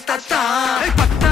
தத்தான்